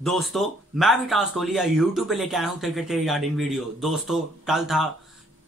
दोस्तों, मैं विकास कोहली, या यूट्यूब पे लेके आया हूँ क्रिकेट के रिगार्डिंग वीडियो दोस्तों, कल था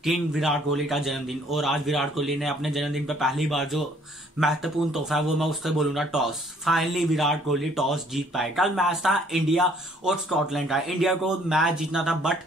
किंग विराट कोहली का जन्मदिन। और आज विराट कोहली ने अपने जन्मदिन पर पहली बार जो महत्वपूर्ण तोहफा है, वो मैं उससे बोलूँगा toss. Finally Virat Kohli toss जीत पाए। कल मैच था इंडिया और स्कॉटलैंड का। इंडिया को मैच जीतना था, बट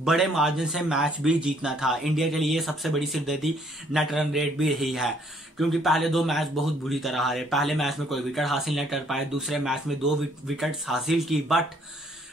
बड़े मार्जिन से मैच भी जीतना था। इंडिया के लिए सबसे बड़ी सिरदर्दी नेट रन रेट भी रही है, क्योंकि पहले दो मैच बहुत बुरी तरह हारे। पहले मैच में कोई विकेट हासिल नहीं कर पाए, दूसरे मैच में दो विकेट हासिल की, बट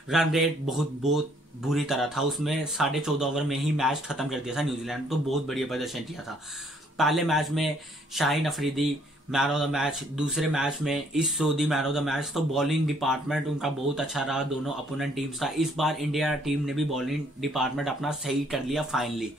रन रेट बहुत बहुत बुरी तरह था। उसमें साढ़े चौदह ओवर में ही मैच खत्म कर दिया था न्यूजीलैंड। तो बहुत बढ़िया प्रदर्शन किया था। पहले मैच में Shaheen Afridi man of the match दूसरे मैच में Ish Sodhi man of the match तो बॉलिंग डिपार्टमेंट उनका बहुत अच्छा रहा, दोनों अपोनेंट टीम्स का। इस बार इंडिया टीम ने भी बॉलिंग डिपार्टमेंट अपना सही कर लिया फाइनली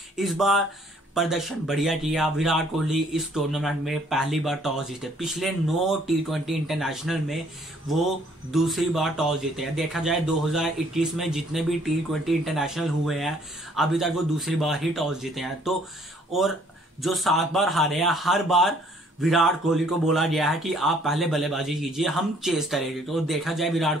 इस बार प्रदर्शन बढ़िया किया। विराट कोहली इस टूर्नामेंट में पहली बार टॉस जीते। पिछले नौ टी ट्वेंटी इंटरनेशनल में वो दूसरी बार टॉस जीते हैं। देखा जाए 2021 में जितने भी टी ट्वेंटी इंटरनेशनल हुए हैं, अभी तक वो दूसरी बार ही टॉस जीते हैं। तो और जो सात बार हारे हैं, हर बार विराट कोहली को बोला गया है कि आप पहले बल्लेबाजी कीजिए, हम चेस करेंगे। तो देखा जाए विराट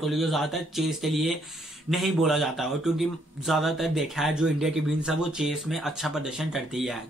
कोहली को ज़्यादातर चेस के लिए नहीं बोला जाता और क्योंकि ज़्यादातर देखा है जो इंडिया की बीन्स है, वो चेस में अच्छा प्रदर्शन करती है।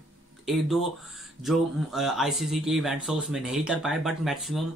एक दो जो आईसीसी के इवेंट्स हो, उसमें नहीं कर पाए बट मैक्सिमम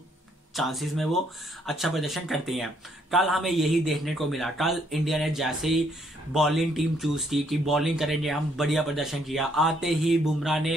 चांसेस में वो अच्छा प्रदर्शन करती हैं। कल हमें यही देखने को मिला। कल इंडिया ने जैसे ही बॉलिंग टीम चूज़ की कि बॉलिंग करेंगे हम बढ़िया प्रदर्शन किया, आते ही बुमराह ने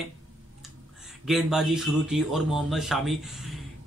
गेंदबाजी शुरू की और मोहम्मद शामी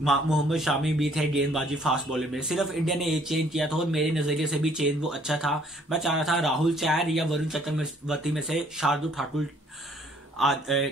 मोहम्मद शामी भी थे गेंदबाजी फास्ट बॉलिंग में। सिर्फ़ इंडिया ने ये चेंज किया था और मेरे नज़रिए से भी चेंज वो अच्छा था। मैं चाह रहा था राहुल चैर या वरुण चक्रवर्ती में से शार्दुल ठाकुर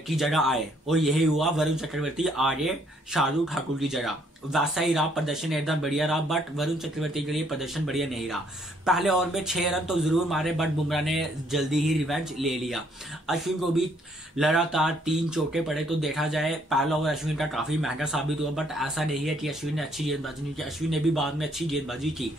की जगह आए। और यही हुआ, वरुण चक्रवर्ती आगे, शार्दुल ठाकुर की जगह। वैसा ही रहा प्रदर्शन एकदम बढ़िया रहा बट वरुण चक्रवर्ती के लिए प्रदर्शन बढ़िया नहीं रहा। पहले ओवर में छह रन तो ज़रूर मारे बट बुमराह ने जल्दी ही रिवेंज ले लिया। अश्विन को भी लगातार तीन चौके पड़े तो देखा जाए, पहला ओवर अश्विन का काफ़ी महँगा साबित हुआ बट ऐसा नहीं है कि अश्विन ने अच्छी गेंदबाजी नहीं की, अश्विन ने भी बाद में अच्छी गेंदबाजी की।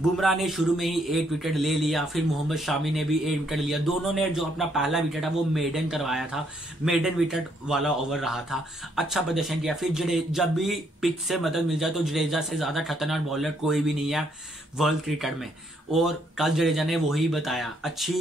बुमराह ने शुरू में ही एक विकेट ले लिया, फिर मोहम्मद शामी ने भी एक विकेट लिया। दोनों ने जो अपना पहला विकेट है वो मेडन करवाया था। मेडन विकेट वाला ओवर रहा था। अच्छा प्रदर्शन किया। फिर जब भी पिच से मदद मिल जाए तो जडेजा से ज़्यादा खतरनाक बॉलर कोई भी नहीं है वर्ल्ड क्रिकेट में। और कल जडेजा ने वही बताया, अच्छी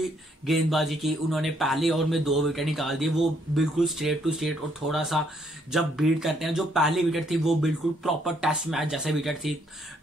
गेंदबाजी की, उन्होंने पहले ओवर में दो विकेट निकाल दिए, वो बिल्कुल स्ट्रेट टू स्ट्रेट और थोड़ा सा जब बीट करते हैं, जो पहली विकेट थी, वो बिल्कुल प्रॉपर टेस्ट मैच जैसे विकेट थी।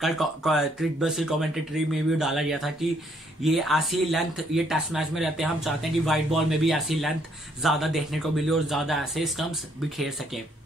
कल क्रिक बस कॉमेंटेटरी में भी डाला गया था कि ये ऐसी लेंथ ये टेस्ट मैच में रहते हैं, हम चाहते हैं कि व्हाइट बॉल में भी ऐसी लेंथ ज़्यादा देखने को मिले और ज़्यादा ऐसे स्टम्प्स खेल सके।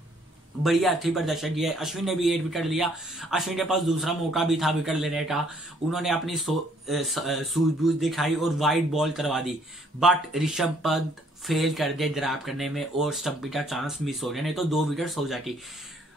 बढ़िया अच्छी प्रदर्शन किया अश्विन ने भी एट विकेट लिया। अश्विन के पास दूसरा मौका भी था विकेट लेने का। उन्होंने अपनी सूझबूझ दिखाई और वाइड बॉल करवा दी। बट ऋषभ पंत फेल कर दे ड्राफ करने में और स्टम्पी का चांस मिस हो गया। नहीं तो दो विकेट हो जाती।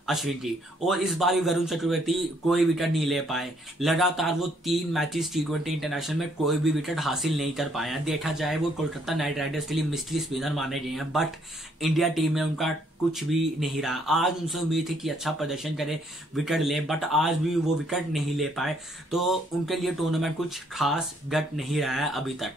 अश्विन की। और इस बार भी वरुण चक्रवर्ती कोई विकेट नहीं ले पाए। लगातार वो तीन मैचेस टी ट्वेंटी इंटरनेशनल में कोई भी विकेट हासिल नहीं कर पाया देखा जाए वो कोलकाता नाइट राइडर्स के लिए मिस्ट्री स्पिनर माने गए हैं बट इंडिया टीम में उनका कुछ भी नहीं रहा। आज उनसे उम्मीद थी कि अच्छा प्रदर्शन करे विकेट ले बट आज भी वो विकेट नहीं ले पाए। तो उनके लिए टूर्नामेंट कुछ खास घट नहीं रहा है अभी तक।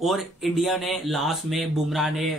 और इंडिया ने लास्ट में बुमराह ने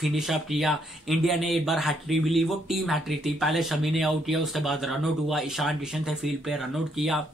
फिनिश अप किया। इंडिया ने एक बार हैट्रिक भी ली, वो टीम हैट्रिक थी। पहले शमी ने आउट किया, उसके बाद रनआउट हुआ, ईशान किशन थे फ़ील्ड पे रनआउट किया।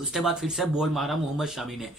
उसके बाद फिर से बॉल मारा मोहम्मद शमी ने।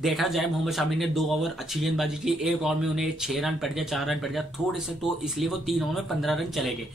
देखा जाए, मोहम्मद शामी ने दो ओवर अच्छी गेंदबाजी की। एक ओवर में उन्हें छह रन पड़ गया चार रन पड़ गया थोड़े से तो इसलिए वो तीन ओवर में पंद्रह रन चले गए।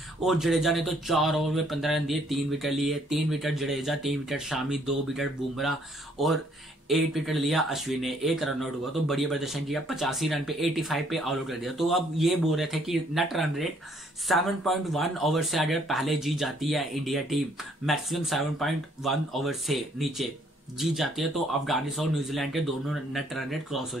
और जडेजा ने तो चार ओवर में पंद्रह रन दिए, तीन विकेट लिए। तीन विकेट जडेजा, तीन विकेट शामी, दो विकेट बुमराह। और एट विकेट लिया, अश्विन ने एक रन आउट हुआ तो बढ़िया प्रदर्शन किया, पचासी रन पे 85 पे ऑल आउट कर दिया। तो अब ये बोल रहे थे कि नेट रन रेट 7.1 ओवर से अगर पहले जीत जाती है इंडिया टीम। मैक्सिमम 7.1 ओवर से नीचे। जीत जाती है तो अफ़गानिस्तान और न्यूजीलैंड के दोनों नेट रन रेट क्रॉस हो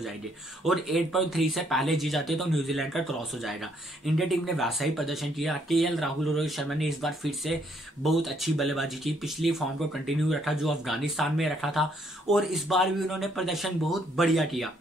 जाएँगे। और 8.3 से पहले जीत जाती है तो न्यूजीलैंड का क्रॉस हो जाएगा। इंडिया टीम ने वैसा ही प्रदर्शन किया। के एल राहुल और रोहित शर्मा ने इस बार फिर से बहुत अच्छी बल्लेबाजी की। पिछली फॉर्म को कंटिन्यू रखा, जो अफ़गानिस्तान में रखा था। और इस बार भी उन्होंने प्रदर्शन बहुत बढ़िया किया।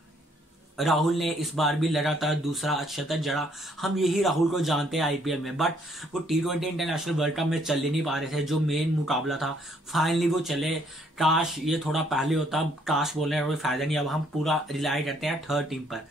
राहुल ने इस बार भी लगातार दूसरा शतक जड़ा। हम यही राहुल को जानते हैं आईपीएल में बट वो T twenty international World Cup में चल नहीं पा रहे थे, जो मेन मुकाबला था। फाइनली वो चले। काश ये थोड़ा पहले होता काश बोलने का कोई फ़ायदा नहीं, अब हम पूरा रिलाई करते हैं थर्ड टीम पर।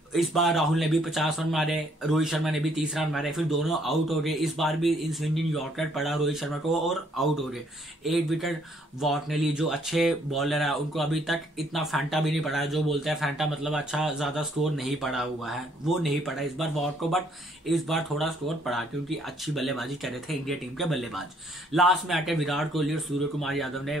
इस बार राहुल ने भी पचास रन मारे, रोहित शर्मा ने भी तीस रन मारे, फिर दोनों आउट हो गए। इस बार भी इन स्विंगिंग यॉर्कर पड़ा रोहित शर्मा को और आउट हो गए। एट विकेट वॉट ने ली, जो अच्छे बॉलर है, उनको अभी तक इतना फैंटा भी नहीं पड़ा जो बोलते हैं फैंटा मतलब अच्छा ज़्यादा स्कोर नहीं पड़ा हुआ है। वो नहीं पड़ा इस बार वॉट को बट इस बार थोड़ा स्कोर पड़ा, क्योंकि अच्छी बल्लेबाजी कर रहे थे इंडिया टीम के बल्लेबाज। लास्ट में आके विराट कोहली और सूर्य कुमार यादव ने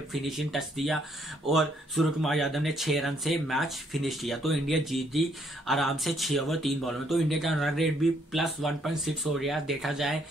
फिनिशिंग टच दिया, और सूर्य कुमार यादव ने छह रन से मैच फिनिश किया। तो इंडिया जीत दी, आराम से छह ओवर तीन बॉल में। तो इंडिया का रन रेट भी प्लस वन पॉइंट सिक्स हो गया। देखा जाए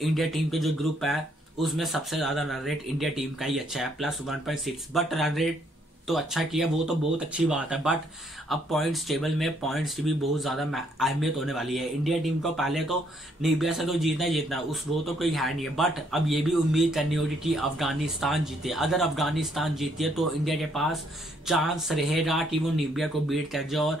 इंडिया टीम के जो ग्रुप है, उसमें सबसे ज़्यादा रन रेट इंडिया टीम का ही अच्छा है plus one point six but run rate तो अच्छा किया, वो तो बहुत अच्छी बात है बट अब पॉइंट्स टेबल में पॉइंट्स की भी बहुत ज़्यादा अहमियत होने वाली है। इंडिया टीम को पहले तो नीबिया से तो जीतना ही जीतना, उस वो तो कोई है नहीं है। बट अब ये भी उम्मीद करनी होगी कि अफ़गानिस्तान जीते। अगर अफ़गानिस्तान जीती है तो इंडिया के पास चांस रहेगा कि वो नीबिया को बीट कर जाए और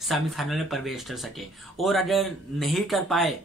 सेमीफाइनल में प्रवेश कर सके। और अगर नहीं कर पाए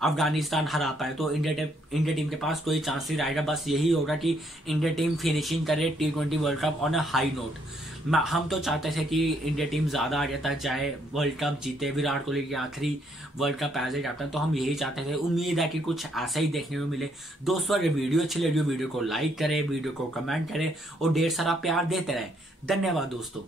अफ़गानिस्तान हरा पाए तो इंडिया टीम इंडिया टीम के पास कोई चांस नहीं रहेगा। बस यही होगा कि इंडिया टीम फिनिशिंग करे T twenty World Cup on a high note हम तो चाहते थे कि इंडिया टीम ज़्यादा आगे तक जाए वर्ल्ड कप जीते, विराट कोहली की आखिरी World Cup as a captain तो हम यही चाहते थे। उम्मीद है कि कुछ ऐसा ही देखने को मिले। दोस्तों, अगर वीडियो अच्छी लगी वीडियो को लाइक करें, वीडियो को कमेंट करें और ढेर सारा प्यार देते रहे। धन्यवाद दोस्तों।